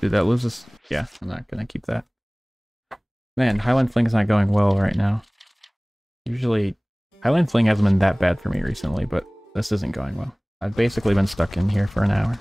That lose us? Yeah, I'm not gonna keep that. Man, Highland Fling's not going well right now. Usually, Highland Fling hasn't been that bad for me recently, but this isn't going well. I've basically been stuck in here for an hour.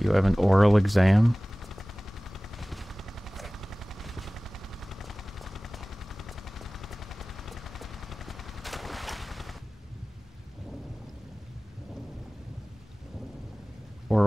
You have an oral exam?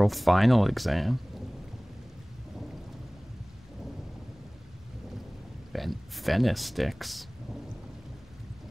Final exam? Fen Fenistix?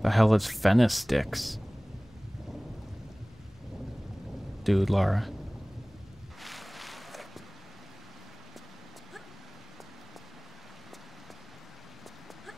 The hell is Fenistix? Dude, Lara.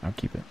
I'll keep it.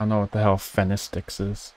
I don't know what the hell Fenistix is.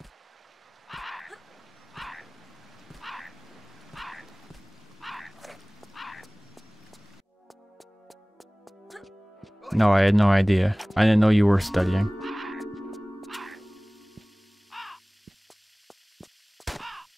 No, I had no idea. I didn't know you were studying.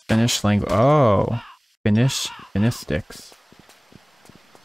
Finnish language. Oh. Finnish. Finistics.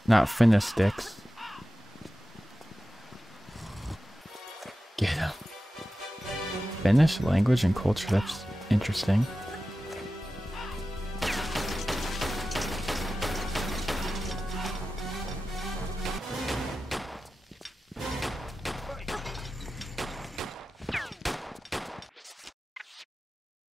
Not Finistics. Finnish language and culture. That's interesting.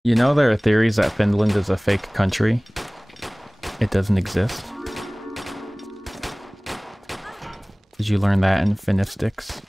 You know there are theories that Finland is a fake country? It doesn't exist. Did you learn that in Finistics?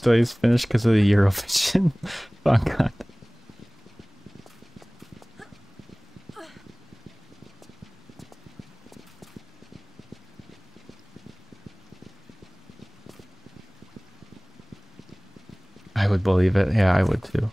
Studies Finnish because of the Eurovision. oh god. I would believe it. Yeah, I would too.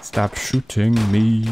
Stop shooting me.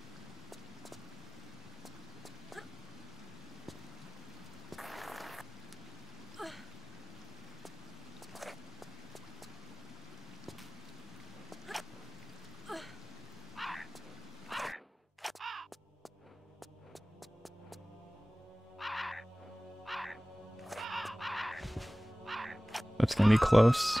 That's gonna be close.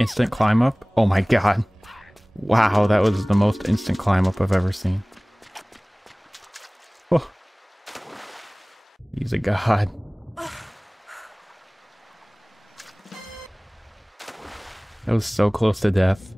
Instant climb up? Oh my god. Wow, that was the most instant climb up I've ever seen. Oh. He's a god. That was so close to death.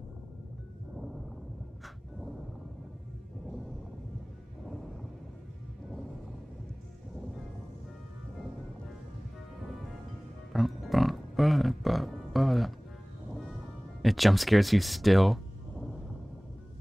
Jump scares you still.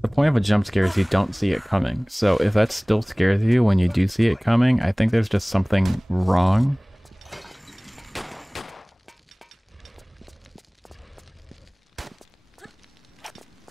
The point of a jump scare is you don't see it coming. So if that still scares you when you do see it coming, I think there's just something wrong.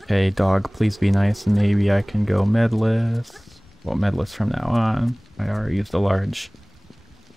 Okay, dog, please be nice maybe I can go medless. Well, medless from now on. I already used a large.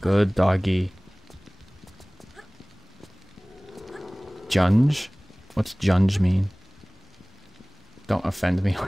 Good doggy. Junge? What's Junge mean? Don't offend me.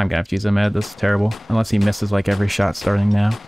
I'm gonna have to use a med. This is terrible. Unless he misses like every shot starting now.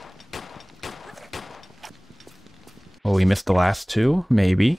Oh, he missed the last two? Maybe.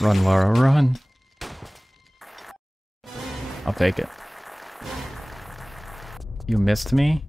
Run, Laura, run. I'll take it. You missed me?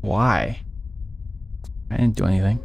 Why? I didn't do anything.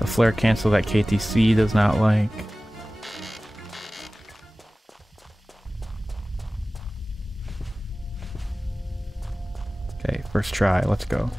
The flare cancel that KTC does not like. Okay, first try, let's go.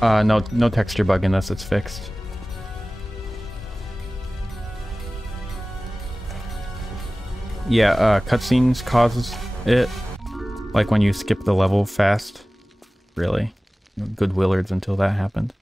Uh, no, no texture bug unless it's fixed. Yeah, uh, cutscenes causes it. Like when you skip the level fast. Really. Good Willards until that happened.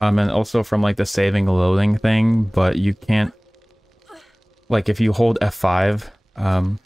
Um, and also from like the saving loading thing, but you can't... Like if you hold F5, um,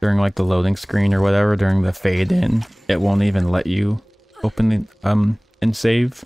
during like the loading screen or whatever, during the fade in, it won't even let you open the, um, and save.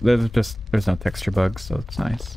There's just, there's no texture bugs, so it's nice.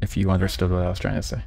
If you understood what I was trying to say.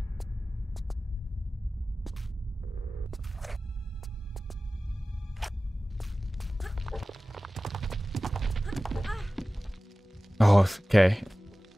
Oh, okay.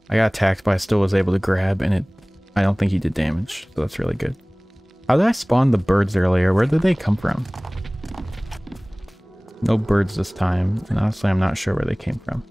I got attacked, but I still was able to grab, and it... I don't think he did damage, so that's really good. How did I spawn the birds earlier? Where did they come from? No birds this time, and honestly I'm not sure where they came from.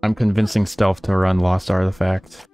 I'm convincing Stealth to run Lost Artifact.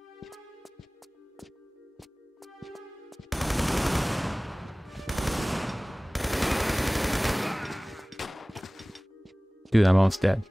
Dude, I'm almost dead.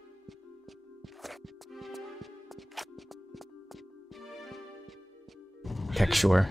Texture.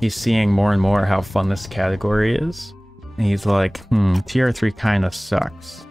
He's seeing more and more how fun this category is. And he's like, hmm, TR3 kinda sucks.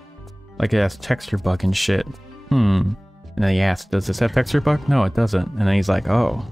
Like it has texture bug and shit. Hmm. And then he asks, does this have texture bug? No, it doesn't. And then he's like, oh,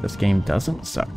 this game doesn't suck.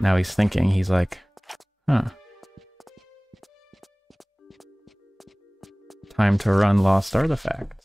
Now he's thinking, he's like, huh. Time to run Lost Artifact.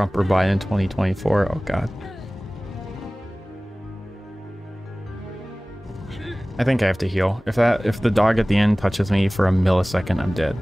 Trump or Biden 2024. Oh god. I think I have to heal. If that if the dog at the end touches me for a millisecond, I'm dead.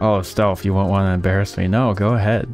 Oh, stealth, you won't want to embarrass me. No, go ahead.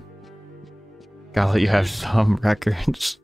Gotta let you have some records.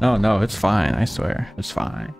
No, no, it's fine, I swear. It's fine.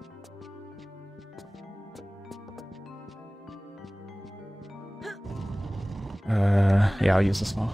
Uh, yeah, I'll use the small.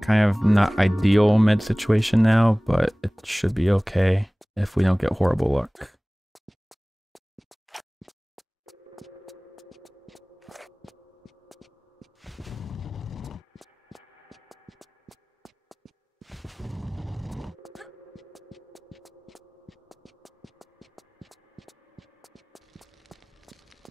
Kind of not ideal med situation now, but it should be okay if we don't get horrible luck.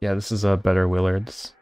Yeah, this is a better Willards.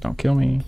Don't kill me.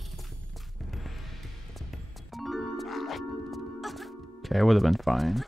Okay, I would have been fine.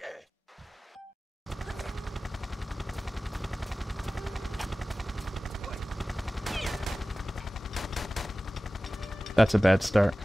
That's a bad start.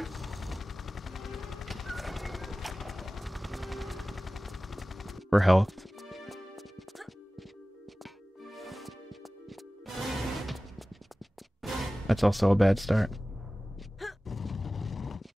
For health. That's also a bad start.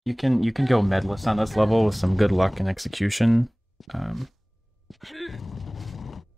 You can you can go medless on this level with some good luck and execution. Um,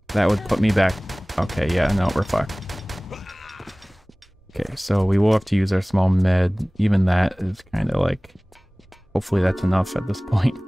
that would put me back. Okay, yeah, no, we're fucked. Okay, so we will have to use our small med. Even that is kind of like... Hopefully that's enough at this point.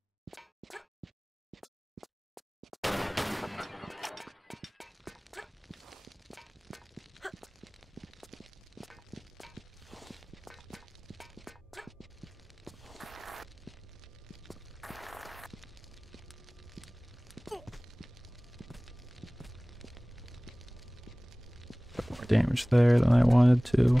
There than I wanted to.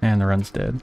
And the run's dead.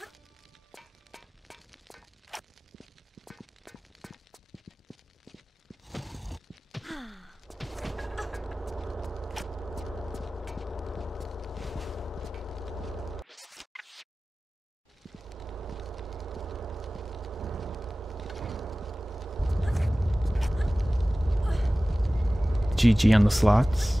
GG on the slots.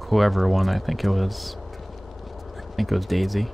Whoever won, I think it was. I think it was Daisy.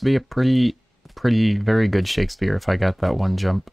Would be a pretty, pretty, very good Shakespeare if I got that one jump.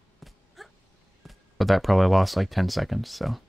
But that probably lost like 10 seconds, so.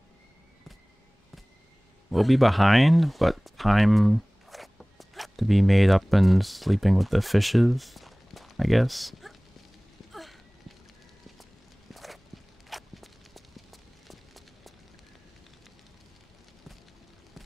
We'll be behind, but time to be made up and sleeping with the fishes, I guess.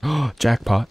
Oh, jackpot.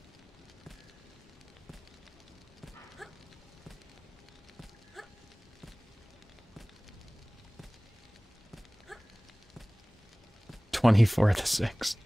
24 to 6.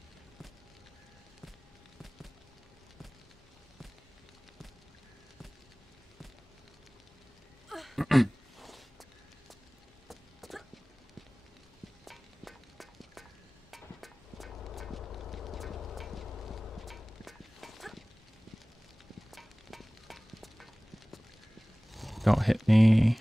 Don't hit me.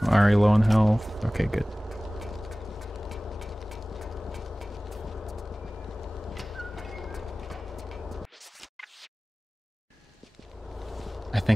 I'm already low on health. Okay, good.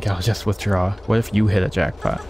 I'll just withdraw. What if you hit a jackpot?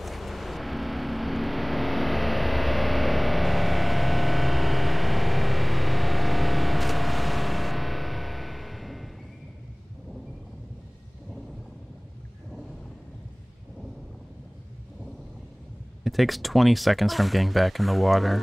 It takes 20 seconds from getting back in the water.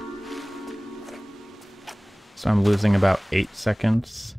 So I'm losing about 8 seconds.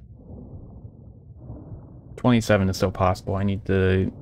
27 is still possible. I need to...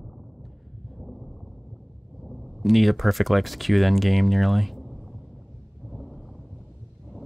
Need a perfectly execute end game nearly.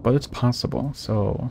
But it's possible, so...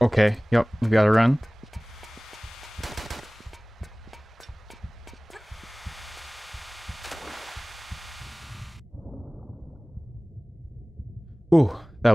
Okay, yep, we gotta run.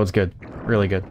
Was good. Really good.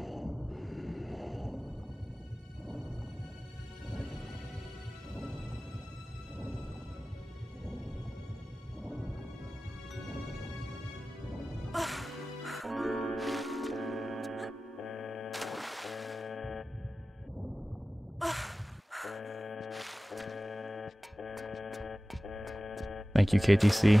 Thank you, KTC.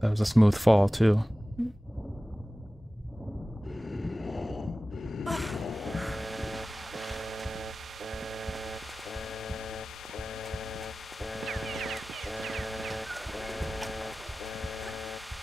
That was a smooth fall, too.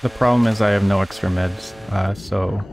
The problem is I have no extra meds, uh, so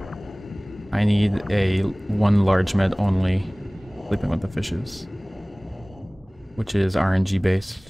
I need a one large med only sleeping with the fishes, which is RNG based.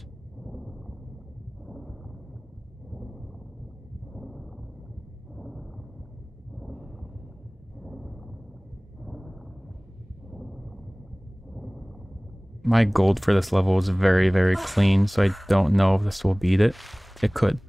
My gold for this level is very, very clean, so I don't know if this will beat it. It could.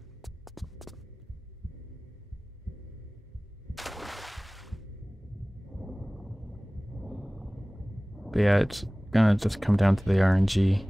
But yeah, it's gonna just come down to the RNG.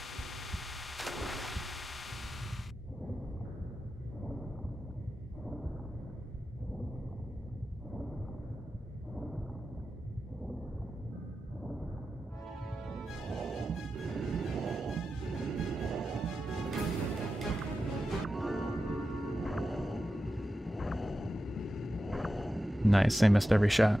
Nice, they missed every shot.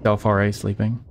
Stealth RA sleeping.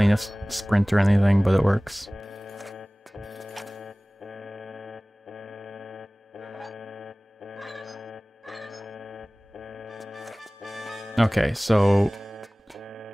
Cleanest sprint or anything, but it works. Okay, so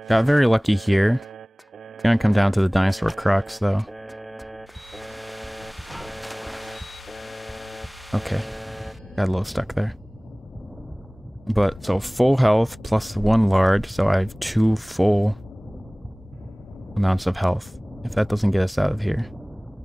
got very lucky here. Gonna come down to the dinosaur crux though. Okay, got a little stuck there. But so full health plus one large, so I have two full amounts of health. If that doesn't get us out of here,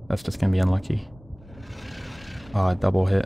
that's just gonna be unlucky. Oh, double hit.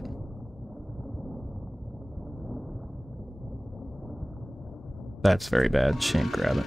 That's very bad. Shan't grab it.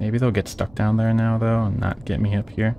Maybe they'll get stuck down there now, though, and not get me up here.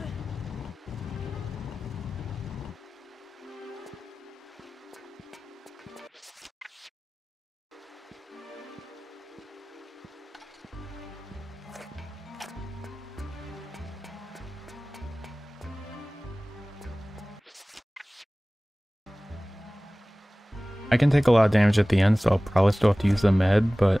I can take a lot of damage at the end, so I'll probably still have to use the med, but...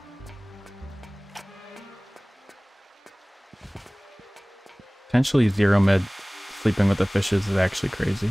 Potentially zero med sleeping with the fishes is actually crazy.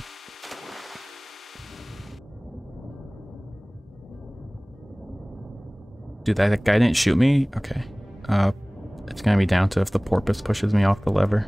Dude, that guy didn't shoot me? Okay. Uh, it's gonna be down to if the porpoise pushes me off the lever.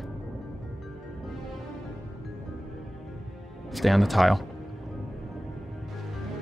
Stay on the tile.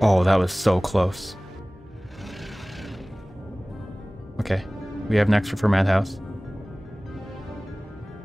Oh, that was so close. Okay. We have next for Madhouse.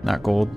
Not gold.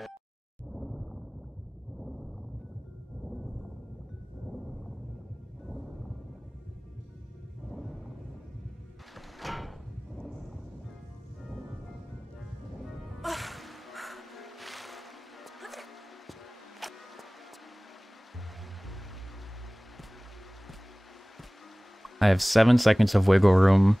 I have seven seconds of wiggle room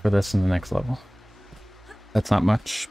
for this in the next level. That's not much.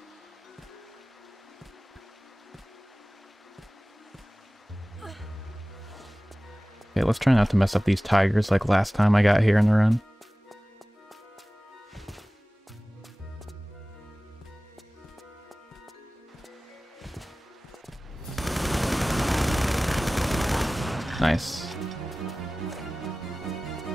Okay, let's try not to mess up these tigers like last time I got here in the run.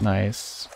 Nice.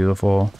Beautiful.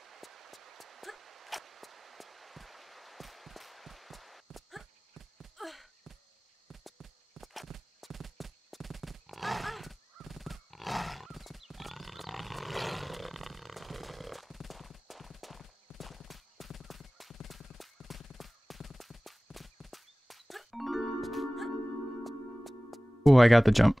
Oh, I got the jump.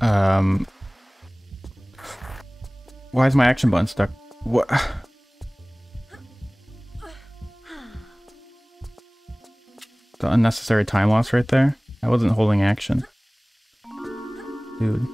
Um, why is my action button stuck? What? The unnecessary time loss right there. I wasn't holding action. Dude.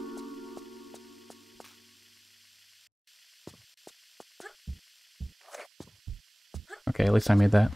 Okay, at least I made that.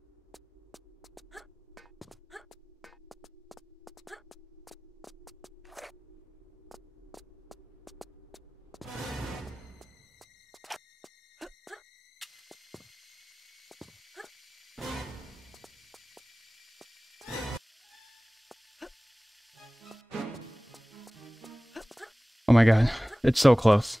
Oh my god. It's so close.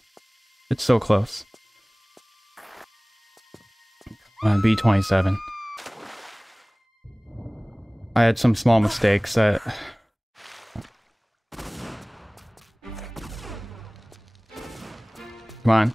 It's so close. Come on, B27. I had some small mistakes that... Come on.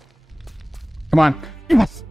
Come on. Yes!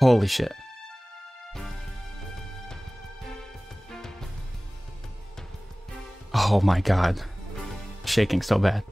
Holy shit. Oh my god. Shaking so bad.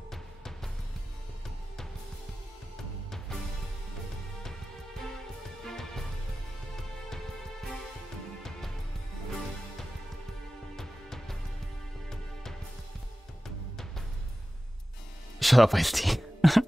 Shut up, Ice T.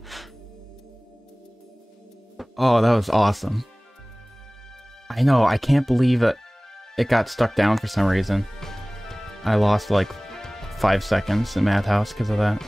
oh, that was awesome. I know, I can't believe it. It got stuck down for some reason. I lost like five seconds in Madhouse because of that.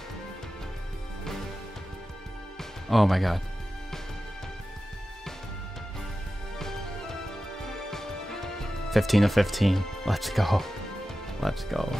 Oh my god. Fifteen to fifteen. Let's go. Let's go.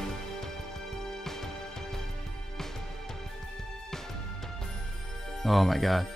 Oh my god.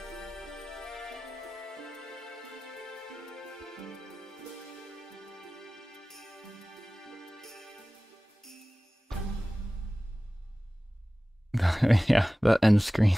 The end screen.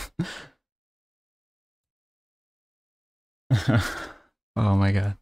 oh my god.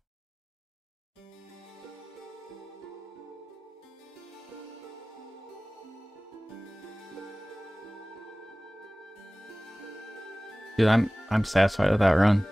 Dude, I'm I'm satisfied with that run.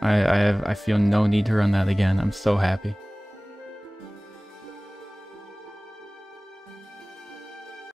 I I have I feel no need to run that again. I'm so happy.